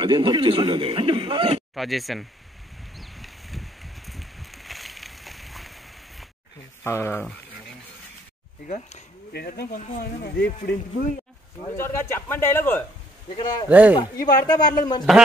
అదేం తప్పు చేసి ఉండదు స్టార్ట్ చేశాను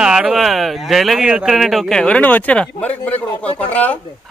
ఆడ డైలాగ్ ఎక్కడనంటే ఓకే. ఎవరైనా వచ్చారా?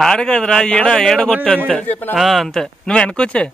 ఆడ కదరా ఏడ ఏడ కొట్టు అంతే. ఆ, అంతే. నువ్వు వెనకొచ్చే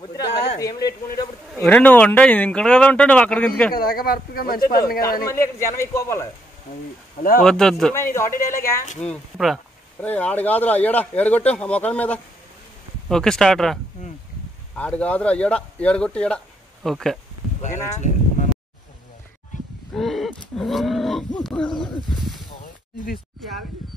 ఒరే నువ్వు ఉండ ఇక్కడ కదా ఉంటావు నువ్వు అక్కడికి ఎందుకే? వద్దు ఆడు కాదురా ఏడా ఏడగొట్టు ఆ మొక్కల మీద. ఓకే స్టార్ట్ రా. ఆడు కాదురా ఏడా ఏడగొట్టు ఏడా. ఓకే.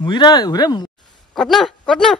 ముయిరా ఒరే కొట్నా కొట్నా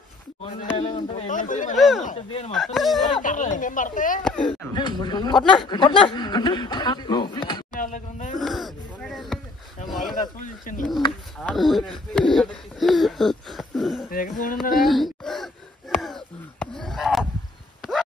కొట్నా కొట్నా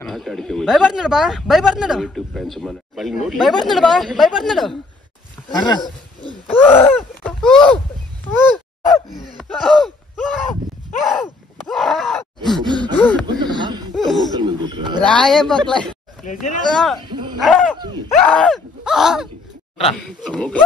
నాకాడికి వచ్చి భయపడుతున్నాడు బా భయపడుతున్నాడు రేటు పెంచమని మళ్ళీ నోట్లు భయపడుతున్నాడు బా భయపడుతున్నాడు మూకల మీద కొట్టురా. రాయే మొక్కలే ఆ మూకల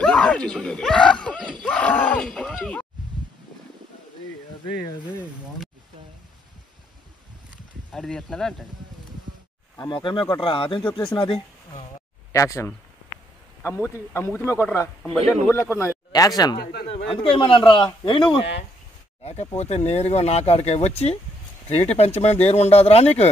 అదేం తప్పు చేసి ఉండదు అది తీస్తున్నాడు అంట ఆ మొక్కల మీద కొట్టరా అదేం చెప్పు చేసిన అది యాక్షన్ ఆ మూతి ఆ మూతి మీద కొట్టరా ఆ మళ్ళీ నూరు లెక్క ఉన్నాయి యాక్షన్ అందుకే ఏమన్నానరా ఏ నువ్వు లేకపోతే నేరుగా నా కాడికే వచ్చి రేటు పెంచమని దేరు ఉండదురా నీకు?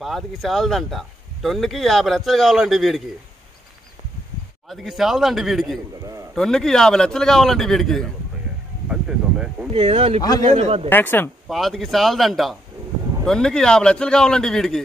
పాతికి చాలదంట టన్నుకి యాభై లక్షలు కావాలండి వీడికి. పాతికి చాలదండి వీడికి. టన్నుకి యాభై లక్షలు కావాలండి వీడికి. పాతికి చాలదంట టన్నుకి యాభై లక్షలు కావాలండి వీడికి.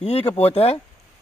ఈకపోతే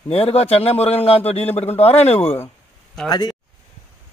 నేరుగా చెన్నై మురుగన్ గాంతో డీల్ పెట్టుకుంటావరా నువ్వు? అది.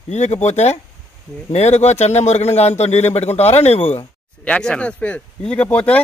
ఈయకపోతే నేరుగా చెన్నై మురుగన్ గాంతో డీలింగ్ పెట్టుకుంటారా నువ్వు యాక్షన్. ఈయకపోతే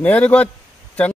నేరుగా చెన్నై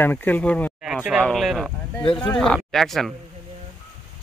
వెనక్కి వెళ్ళిపోవడం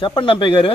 చెప్పండి అంపయ్య గారు.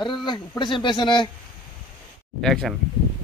అరే ఇప్పుడే చంపేశానే. యాక్షన్.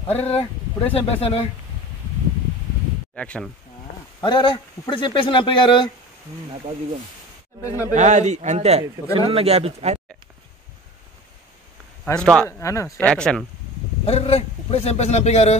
అరే ఇప్పుడే చంపేశాను. యాక్షన్ అరే అరే ఇప్పుడే చంపేశాను అంపయ్య గారు. అది అంతే. చిన్న గ్యాప్ యాక్షన్ అరే. ఇప్పుడే చంపేశాను అంపయ్య గారు.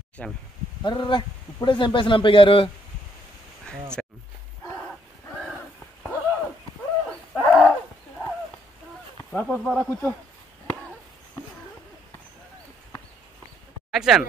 యాక్షన్ అరే ఇప్పుడే చంపేశాను అంపయ్య గారు. రా పుష్ప, రా కూర్చో. యాక్షన్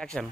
యాక్షన్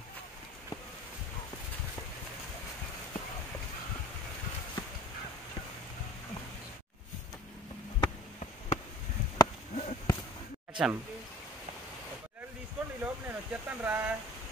యాక్షన్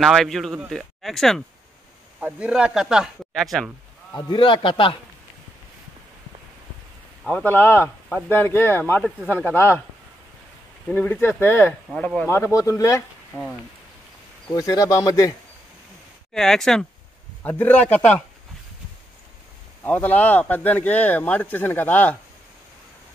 నా వైపు చూడు యాక్షన్ అదిరా కథ. యాక్షన్ అదిరా కథ. అవతల పద్యానికి మాట ఇచ్చేసాను కదా. నిన్ను విడిచేస్తే మాట పోతుండలే కోసేరా బామ్మద్ది. యాక్షన్. అదిరా కథ. అవతల పెద్దానికి మాట ఇచ్చేసాను కదా.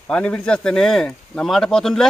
వాడిని విడిచేస్తేనే నా మాట పోతుండలే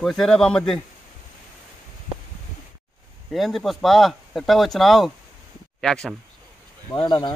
కోసేరా బామ్మద్ది. ఏంది పుష్ప ఎట్టా వచ్చినావు? యాక్షన్. బాగున్నానా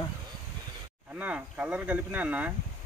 అన్న కలర్ కలిపినా అన్న?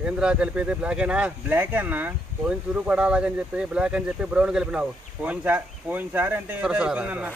ఏంద్రా కలిపేది? బ్లాకేనా బ్లాక్ అన్న. పోయిన చురు పడాలని చెప్పి బ్లాక్ అని చెప్పి బ్రౌన్ కలిపినావు. పోయినసారి పోయినసారి అంటే ఏదో సరే, సరే. అయిపోయిందన్న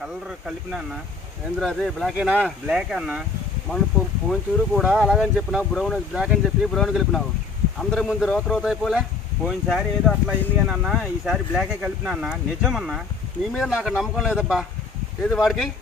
కలర్ కలిపినా అన్న. ఏంద్రా అది? బ్లాకేనా బ్లాక్ అన్న. మన పో- పోయిన చూరు కూడా అలాగని చెప్పినావు బ్రౌన్ బ్లాక్ అని చెప్పి బ్రౌన్ కలిపినావు. అందరి ముందు రోత రోత అయిపోలే? పోయినసారి ఏదో అట్లా అయింది కానీ అన్న ఈసారి బ్లాకే కలిపినా అన్న. నిజం అన్న. నీ మీద నాకు నమ్మకం లేదబ్బా. ఏది వాడికి?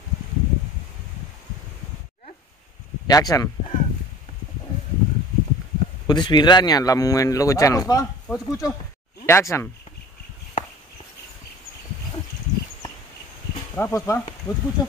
యాక్షన్ కొద్ది స్పీడ్ రాని అట్లా మూమెంట్లోకి వచ్చాను పుష్ప, వచ్చి కూర్చో యాక్షన్ రా పుష్ప వచ్చి కూర్చో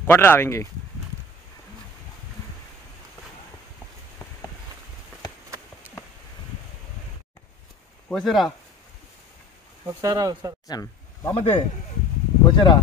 కొట్టరా వెంకి కోసిరా ఒకసారి ఒకసారి. బామ్మది కోసిరా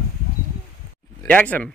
యాక్షన్.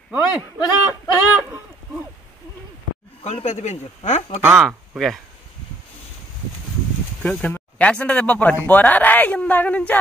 కళ్ళు పెద్ద పెంచు. ఆ, ఓకే. యాక్షన్ దెబ్బ పట్టుకోరా రా ఇందాక నుంచా.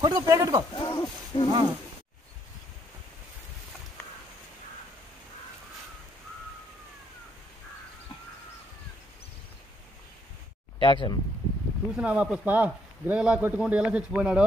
కొట్టుకో పేరు కట్టుకో. యాక్షన్. చూసినావా పుష్ప? గిలగలా కొట్టుకుంటూ ఎలా చచ్చిపోయినాడు?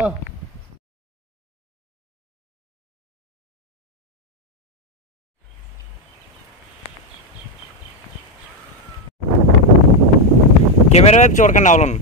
కెమెరా వైపు చూడకండి అవలను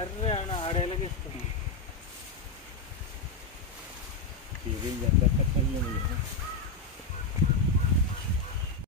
అర్రే అవునా ఆడేలాగా ఇస్తాను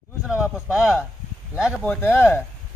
చూసినావా పుష్ప లేకపోతే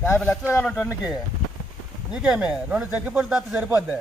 యాభై లక్షలు కావాలి టన్నుకి నీకేమి రెండు జగ్గిపొడి దాత సరిపోద్ది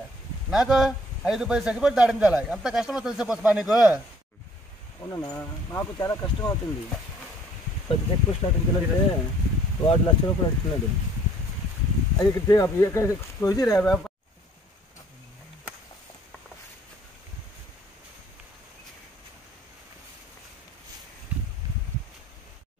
నాకు ఐదు పది జగ్గిపొడి దాడించాలి ఎంత కష్టమో తెలిసే పుష్ప నీకు అవునన్నా నాకు చాలా కష్టం అవుతుంది పది చెక్కు స్టార్టింగ్ తెలిస్తే వాడు లక్ష రూపాయలు అడుగుతున్నాడు అది ఇక్కడ ఇక్కడ కొద్దిరా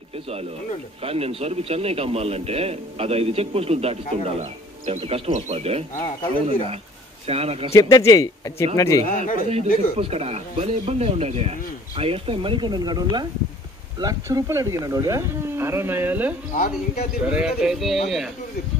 అయితే చాలు కానీ నేను సరుకు చెన్నైకి అమ్మాలంటే అది ఐదు చెక్ పోస్టులు దాటిస్తుండాలా? ఎంత కష్టం వస్తుంది చెప్తాడు చెయ్యి చెప్పినట్టు చెయ్యి పదహైదు చెక్ పోస్ట్ కదా. భలే ఇబ్బంది ఉండదు ఆ ఎస్ఐ మణికొండ గడువులా లక్ష రూపాయలు అడిగినాడు అరనయాలు ఇంకా సరే అట్లయితే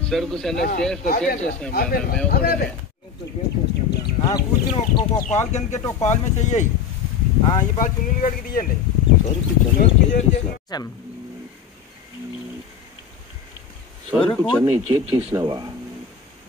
సరుకు చెన్నై సేఫ్గా చేసేసినాం మేము కూడా. కూర్చుని ఒక్కొక్క కాల్ కింద పెట్టి ఒక కాల్ మీద చెయ్యి. ఆ, ఈ బాల్ చున్నీలు గడికి తీయండి. సరుకు చెన్నై యాక్షన్ సరుకు చెన్నై చేక్ చేసినావా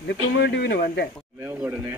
రికమెండ్ నువ్వు అంతే మేము కూడానే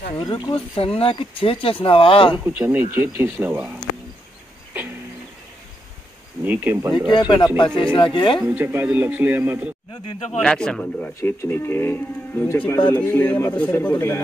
సరుకు సన్నకి చేసేసినావా సరుకు చెన్నై చేక్ చేసినావా నీకేం పని నీకే పనప్ప చేసినాకి నువ్వు చెప్పే ఐదు లక్షలు ఏమాత్రం నువ్వు దీంతో యాక్షన్ పనిరా చేర్చి నీకే నువ్వు చెప్పే ఐదు లక్షలు ఏమాత్రం సరిపోతున్నా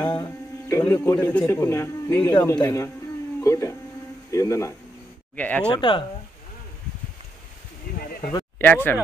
టన్ను కోట ఎంత చెప్పునా నీకే అమ్ముతానా కోట ఏందన్నా ఓకే యాక్షన్ కోట యాక్షన్.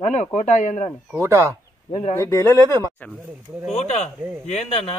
నన్ను కోట ఏంద్రాను కోట? ఏ డేలే లేదు. కోట ఏందన్నా?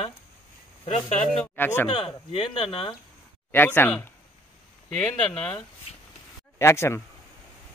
యాక్షన్ కోట ఏందన్నా? యాక్షన్. ఏందన్నా? యాక్షన్.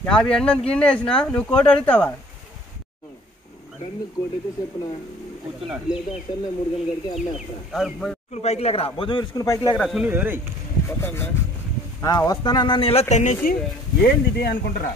యాభై ఎండ గిన్నె వేసిన నువ్వు కోట అడుగుతావా? ఇరుసుకుని పైకి లేకరా భుజం ఇరుసుకుని పైకి లేకరా చున్నీ ఎవరై? వస్తానన్నా నేను ఇలా తన్నేసి ఏంది ఇది అనుకుంటారా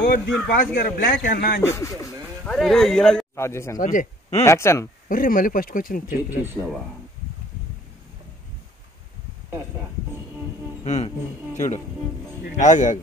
ఓ దీని పాస్ గారు బ్లాక్ అన్నా అని చెప్పి. యాక్షన్ ఒర్రే మళ్ళీ ఫస్ట్కి వచ్చింది చేసినావా చూడు. ఆగు ఆగు.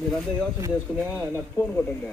మీరంతా యోచన చేసుకునే నాకు ఫోన్ కొట్టండి.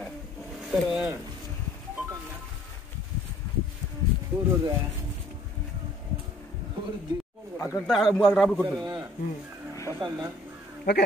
సరే అక్కడ రాబడి కొట్టు ఓకే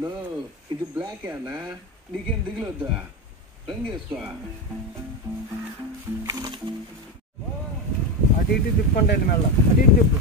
నో ఇది బ్లాక్ అన్నా నీకేం దిగులొద్దా రంగు వేసుకో అటు ఇటు తిప్పుకుంటే మళ్ళీ అటు ఇటు తిప్పు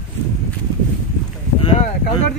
కలర్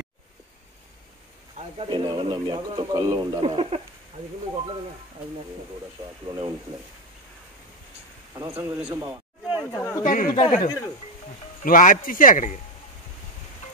నేను ఏమన్నా మీ అక్కతో కళ్ళు ఉండాలా నేను కూడా షాప్లోనే ఉంటున్నాయి నువ్వు ఆర్చేసి అక్కడికి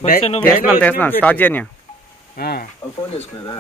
కొంచెం నువ్వు చేస్తున్నాను చేస్తున్నాను స్టార్ట్ చేయని ఫోన్ చేసుకున్నారా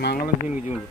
మంగళం సీన్కి చూడు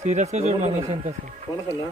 సీరియస్గా చూడు మన సంతోషం కొనకన్నా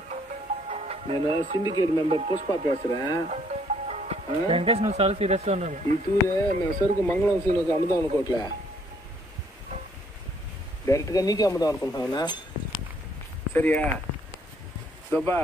నేను సిండికేట్ మెంబర్ పుష్ప పేసరా వెంకటేష్ నువ్వు చాలా సీరియస్గా ఉన్నావు. ఈ తూరే మేము సరుకు మంగళం సీన్ అమ్ముదాం అనుకోవట్లే డైరెక్ట్గా నీకే అమ్ముదాం అనుకుంటున్నావునా? సరియా? దొబ్బా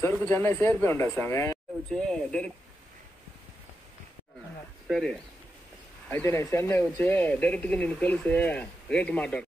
సరుకు చెన్నై సేరిపోయి ఉండదు సామె? వచ్చి డైరెక్ట్ సరే. అయితే నేను చెన్నై వచ్చి డైరెక్ట్గా నేను కలిసి రేటు మాట్లాడు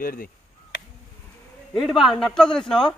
ఏంటి బా నట్లో తెలిసినావు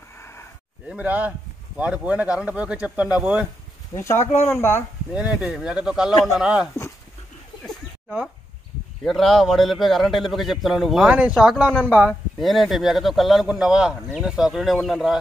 ఏమిరా? వాడు పోయిన కరెంట్ పోయి చెప్తున్నావు నేను షాక్లో ఉన్నాను బా. నేనేంటి? మీ ఎక్కతో కల్లా ఉన్నానా? ఏట్రా వాడు వెళ్ళిపోయి కరెంట్ వెళ్ళిపోయి చెప్తున్నావు నువ్వు. నేను షాక్లో ఉన్నాను బా. నేనేంటి? మీ ఎక్కతో కల్లా అనుకున్నావా? నేను సోకులోనే ఉన్నాను రా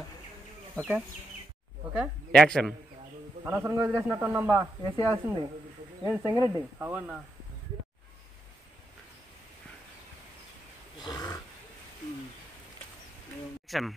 ఓకే? ఓకే? యాక్షన్. అనవసరంగా వదిలేసినట్టు ఉన్నాం బా. వేసేయాల్సింది నేను సింగరెడ్డి? అవన్నా యాక్షన్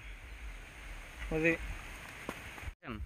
అది యాక్షన్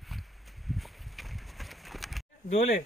డోలే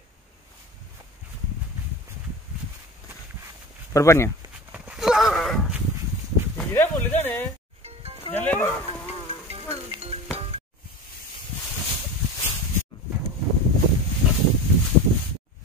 పొరపాటుగా ఇదే పుల్లిగానే జల్లేదు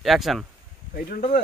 యాక్షన్ బయట ఉంటుంది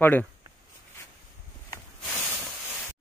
పడు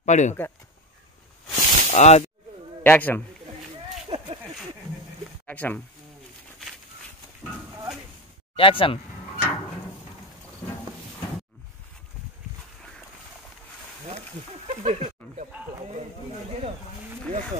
పడు. యాక్షన్. యాక్షన్. యాక్షన్.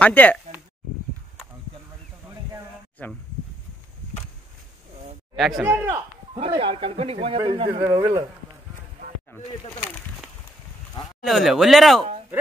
అంతే. యాక్షన్. యాక్షన్.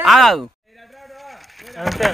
ఆగావు అంతే.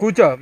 కూర్చో.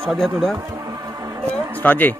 స్టార్ట్ స్టార్ట్ చేయి.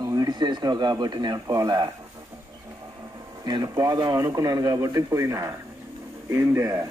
నువ్వు విడిచేసినావు కాబట్టి నేను పోలే. నేను పోదాం అనుకున్నాను కాబట్టి పోయినా. ఏందే?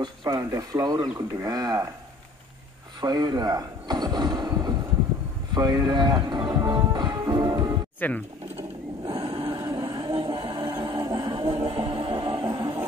పుష్ప అంటే ఫ్లవర్ అనుకుంటుగా ఫైర్ ఫైర్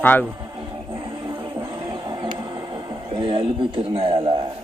ఆగు. అలుపు తిరునాయాలా?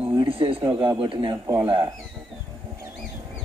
నువ్వు విడిచేసినావు కాబట్టి నేను పోలే.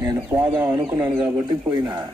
నేను పోదాం అనుకున్నాను కాబట్టి పోయినా.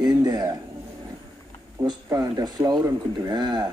ఏందే? పుష్ప అంటే ఫ్లవర్ అనుకుంటుగా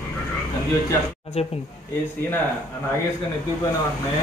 చెప్పండి. ఏ సీన ఆ నాగేష్ గారిని ఎత్తుకుపోయిన వెంటనే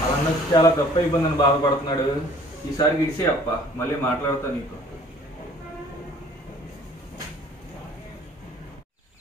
వాళ్ళన్న చాలా గొప్ప ఇబ్బందిని బాధపడుతున్నాడు. ఈసారి గిడిసే అప్ప మళ్ళీ మాట్లాడతా నీకు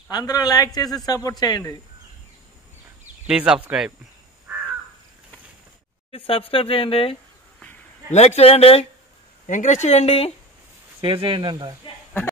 అందరూ లైక్ చేసి సపోర్ట్ చేయండి. ప్లీజ్ సబ్స్క్రైబ్ సబ్స్క్రైబ్ చేయండి. లైక్ చేయండి. ఎంకరేజ్ చేయండి. షేర్ చేయండి అంట.